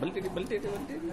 बल्टेटी बल्टेटी बल्टेटी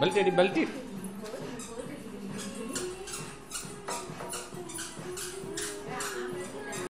बल्टेटी बल्टेटी